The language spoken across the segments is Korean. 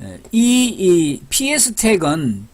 에, 이, 이 PS 택은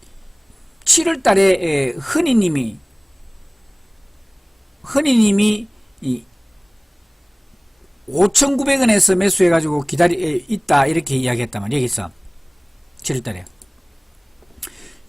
7월 달에 흔히님이 흔히님이 이 5,900원에서 매수해가지고 기다리 에, 있다 이렇게 이야기했단 말이에요. 여기서 7월 달에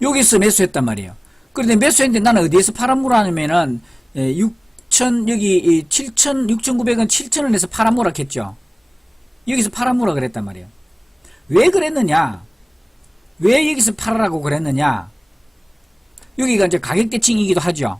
여기서 매수했단 말이에요. 그런데 매수했는데 나는 어디에서 팔아무라냐면은 6천 여기 7천 6,900원 7,000원에서 팔아무라 했죠. 여기서 팔아무라 그랬단 말이에요. 왜 그랬느냐? 왜 여기서 팔아라고 그랬느냐? 여기가 이제 가격 대칭이기도 하죠.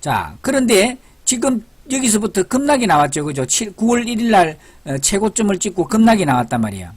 자, 그런데 지금 여기서부터 급락이 나왔죠. 그죠? 7, 9월 1일 날 어, 최고점을 찍고 급락이 나왔단 말이에요.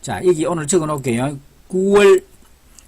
자, 여기 오늘 적어 놓을게요. 9월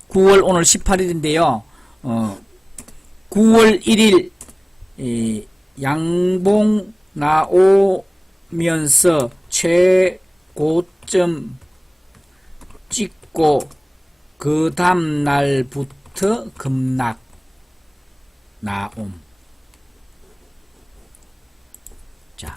9월 오늘 18일인데요. 어, 9월 1일 이 양봉 나오면서 최 고점 찍고 그 다음 날부터 급락 나옴. 자,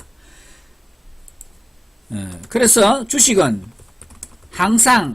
어, 그래서 주식은 항상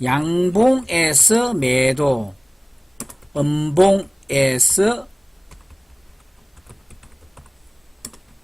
양봉에서 매도, 음봉에서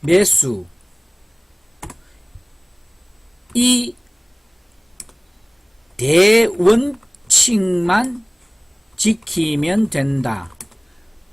매수. 이 대원칙만 지키면 된다.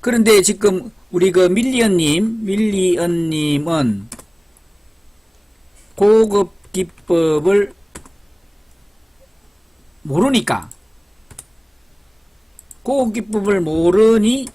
그런데 지금 우리 그 밀리언님, 밀리언님은 고급 기법을 모르니까 고급 기법을 모르니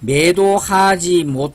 매도하지 못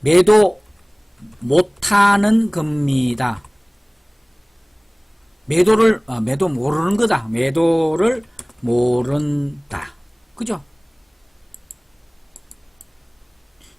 매도 못하는 겁니다. 매도를 아, 매도 모르는 거다. 매도를 모른다. 그죠?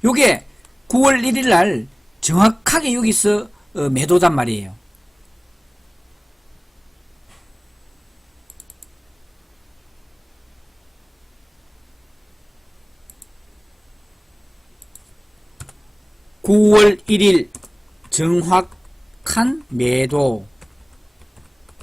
요게 9월 1일 날 정확하게 여기서 어, 매도단 말이에요. (9월 1일) 정확한 매도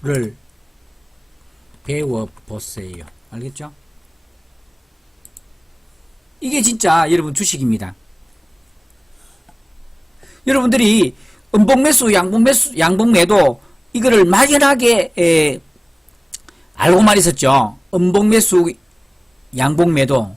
를 배워보세요. 알겠죠? 이게 진짜 여러분 주식입니다. 여러분들이 음봉 매수, 양봉 매수, 양봉 매도 이거를 막연하게 에, 알고만 있었죠. 음봉 매수, 양봉 매도.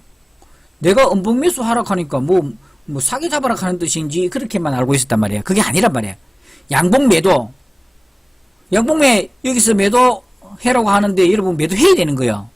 내가 음봉 매수 하라 하니까 뭐, 뭐 사기 잡아라 하는 뜻인지 그렇게만 알고 있었단 말이에요. 그게 아니란 말이에요. 양봉 매도. 양봉 매 여기서 매도 해라고 하는데 여러분 매도해야 되는 거예요.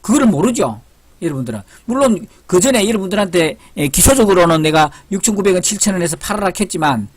그거를 모르죠. 여러분들은 물론 그 전에 여러분들한테 에, 기초적으로는 내가 6,900원, 7,000원에서 팔아라 했지만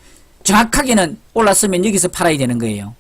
정확하게는 올랐으면 여기서 팔아야 되는 거예요.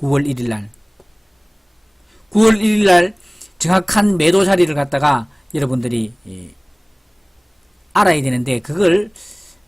9월 1일 날. 9월 1일 날 정확한 매도 자리를 갖다가 여러분들이 예, 알아야 되는데 그걸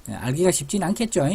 알기가 쉽지는 않겠죠.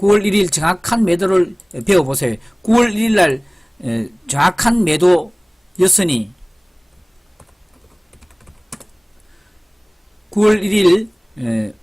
예. 9월 1일 정확한 매도를 배워보세요. 9월 1일 날 에, 정확한 매도였으니 9월 1일 에,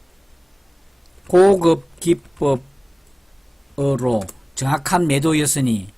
고급 기법으로 정확한 매도였으니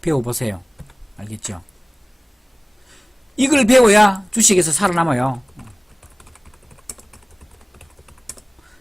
배워보세요. 알겠죠? 이걸 배워야 주식에서 살아남아요.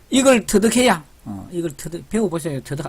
이걸 터득해야 어, 이걸 터득 배워보세요. 터득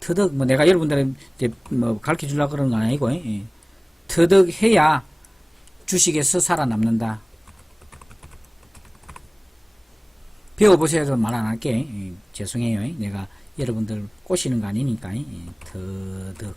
터득 뭐 내가 여러분들한테 뭐 가르쳐 주려고 그러는 건 아니고 예. 터득해야 주식에서 살아남는다. 배워보셔도 말 안 할게. 예, 죄송해요. 예. 내가 여러분들 꼬시는 거 아니니까. 예. 터득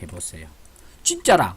해보세요. 진짜라.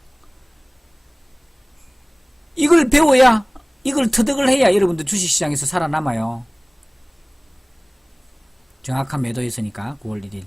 이걸 배워야, 이걸 터득을 해야 여러분들 주식시장에서 살아남아요. 정확한 매도였으니까 9월 1일.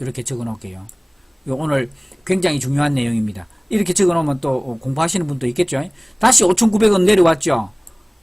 이렇게 적어 놓을게요. 요 오늘 굉장히 중요한 내용입니다. 이렇게 적어 놓으면 또 공부하시는 분도 있겠죠. 다시 5,900원 내려왔죠.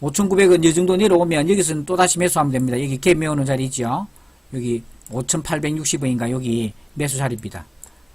5,900원 이 정도 내려오면 여기서는 또 다시 매수하면 됩니다. 여기 갭 메우는 자리 있죠. 여기 5,860원인가 여기 매수 자리입니다.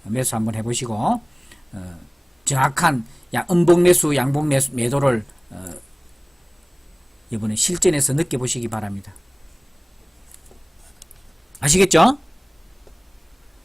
매수 한번 해보시고 어, 정확한 야, 음봉 매수, 양봉 매수, 매도를 어, 이번에 실전에서 느껴보시기 바랍니다. 아시겠죠?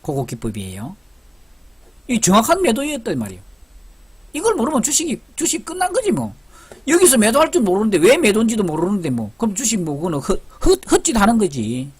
그거 기법이에요. 이 정확한 매도였단 말이에요. 이걸 모르면 주식이, 주식 끝난 거지 뭐. 여기서 매도할 줄 모르는데 왜 매도인지도 모르는데 뭐. 그럼 주식 뭐, 그거는 헛, 헛, 헛짓 하는 거지.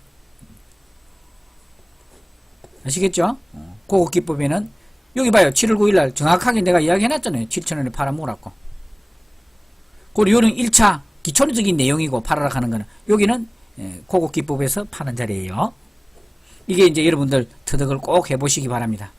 아시겠죠? 어, 그거 기법에는 여기 봐요. 7월 9일 날 정확하게 내가 이야기 해놨잖아요. 7천원에 팔아먹으라고. 그리고 요는 1차 기초적인 내용이고 팔아라 하는 거는 여기는 예, 고급 기법에서 파는 자리예요. 이게 이제 여러분들 터득을 꼭 해보시기 바랍니다.